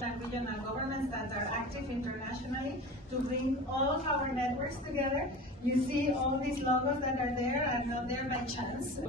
and regional governments that are active internationally to bring all of our networks together. You see all these logos that are there are not there by chance.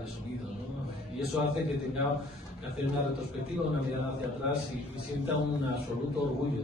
Y eso hace que tenga que hacer una retrospectiva, una mirada hacia atrás y, y sienta un absoluto orgullo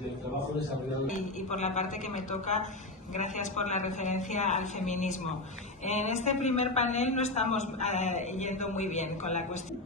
del trabajo desarrollado. Y, y por la parte que me toca, gracias por la referencia al feminismo. En este primer panel no estamos eh, yendo muy bien con la cuestión.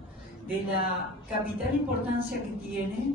de la capital importancia que tiene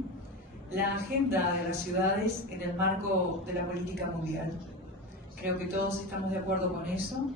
la agenda de las ciudades en el marco de la política mundial. Creo que todos estamos de acuerdo con eso.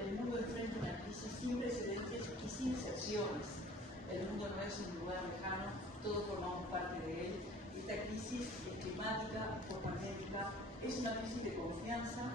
El mundo enfrenta una crisis sin precedentes y sin excepciones. El mundo no es un lugar lejano, todos formamos parte de él. Esta crisis climática o pandémica, es una crisis de confianza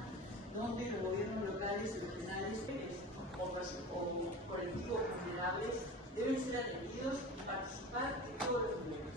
donde los gobiernos locales y regionales o, o colectivos vulnerables deben ser atendidos y participar de todos los niveles.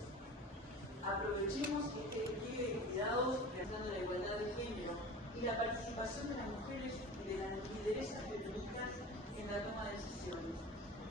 Aprovechemos este despliegue de cuidados realizando la igualdad de género y la participación de las mujeres y de las lideresas feministas en la toma de decisiones.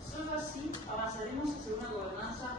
Solo así avanzaremos hacia una gobernanza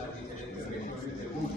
las diferentes regiones del mundo.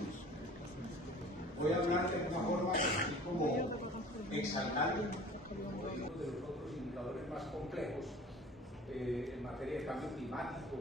Voy a hablar de una forma así como exaltando de los otros indicadores más complejos eh, en materia de cambio climático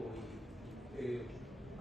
y eh,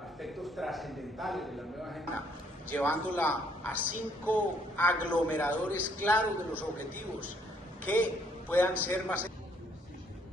aspectos trascendentales de la nueva agenda. Llevándola a cinco aglomeradores claros de los objetivos que puedan ser más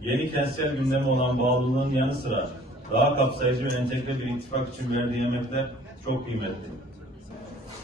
Yeni kentsel gündeme olan bağlılığın yanı sıra daha kapsayıcı ve entegre bir ittifak için verdiği emekler çok kıymetli.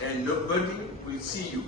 and nobody will see you.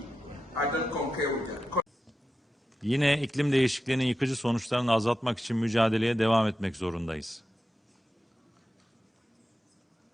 I don't concur with that. Yine iklim değişikliğinin yıkıcı sonuçlarını azaltmak için mücadeleye devam etmek zorundayız.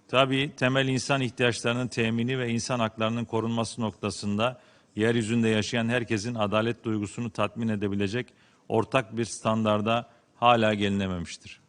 Tabii temel insan ihtiyaçlarının temini ve insan haklarının korunması noktasında yeryüzünde yaşayan herkesin adalet duygusunu tatmin edebilecek ortak bir standarda hala gelinememiştir.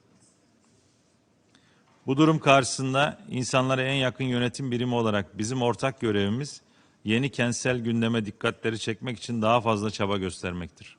Bu durum karşısında insanlara en yakın yönetim birimi olarak bizim ortak görevimiz yeni kentsel gündeme dikkatleri çekmek için daha fazla çaba göstermektir.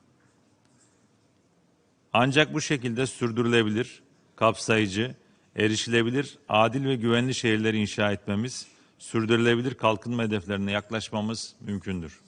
Ancak bu şekilde sürdürülebilir, kapsayıcı, erişilebilir, adil ve güvenli şehirleri inşa etmemiz, sürdürülebilir kalkınma hedeflerine yaklaşmamız mümkündür.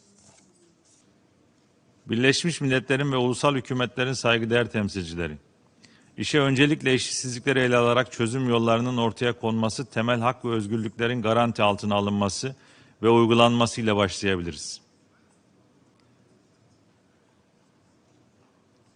Birleşmiş Milletler'in ve ulusal hükümetlerin saygıdeğer temsilcileri, İşe öncelikle eşitsizlikleri ele alarak çözüm yollarının ortaya konması, temel hak ve özgürlüklerin garanti altına alınması ve uygulanmasıyla başlayabiliriz.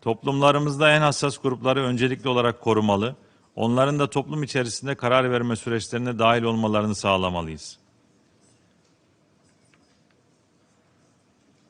Toplumlarımızda en hassas grupları öncelikli olarak korumalı, onların da toplum içerisinde karar verme süreçlerine dahil olmalarını sağlamalıyız.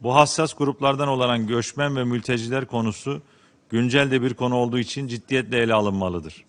Bu hassas gruplardan olan göçmen ve mülteciler konusu güncel de bir konu olduğu için ciddiyetle ele alınmalıdır.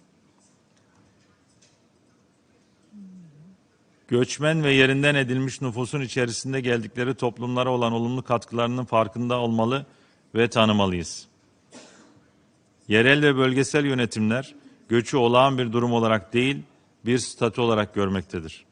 Göçmen ve yerinden edilmiş nüfusun içerisinde geldikleri toplumlara olan olumlu katkılarının farkında olmalı ve tanımalıyız. Yerel ve bölgesel yönetimler göçü olağan bir durum olarak değil, bir statü olarak görmektedir.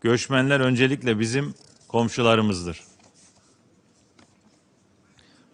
Göçmenler öncelikle bizim komşularımızdır.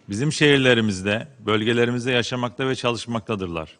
Bizim şehirlerimizde, bölgelerimizde yaşamakta ve çalışmaktadırlar.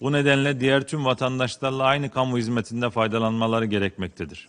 Bu nedenle diğer tüm vatandaşlarla aynı kamu hizmetinde faydalanmaları gerekmektedir.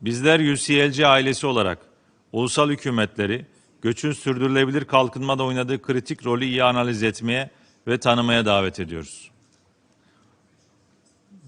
Bizler UCLC ailesi olarak ulusal hükümetleri göçün sürdürülebilir kalkınmada oynadığı kritik rolü iyi analiz etmeye ve tanımaya davet ediyoruz.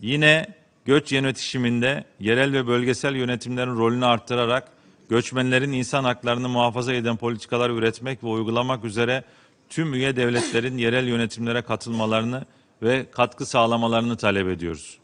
Yine göç yönetişiminde yerel ve bölgesel yönetimlerin rolünü arttırarak göçmenlerin insan haklarını muhafaza eden politikalar üretmek ve uygulamak üzere tüm üye devletlerin yerel yönetimlere katılmalarını ve katkı sağlamalarını talep ediyoruz.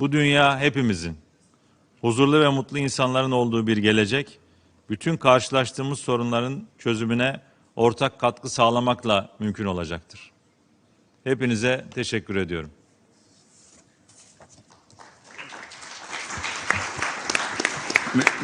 Bu dünya hepimizin, huzurlu ve mutlu insanların olduğu bir gelecek, bütün karşılaştığımız sorunların çözümüne ortak katkı sağlamakla mümkün olacaktır. Hepinize teşekkür ediyorum.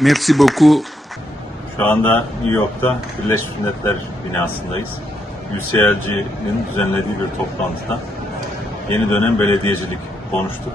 Merci beaucoup. Şu anda New York'ta Birleşmiş Milletler binasındayız. UCLG'nin düzenlediği bir toplantıda yeni dönem belediyecilik konuştuk.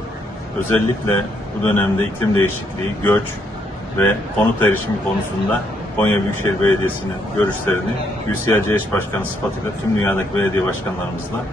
Özellikle bu dönemde iklim değişikliği, göç ve konut erişimi konusunda Konya Büyükşehir Belediyesi'nin görüşlerini UCLC eş başkanı sıfatıyla tüm dünyadaki belediye başkanlarımızla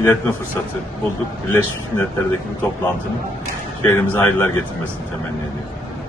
iletme fırsatı bulduk. Birleşmiş Milletler'deki bir toplantının şehrimize hayırlar getirmesini temenni ediyorum.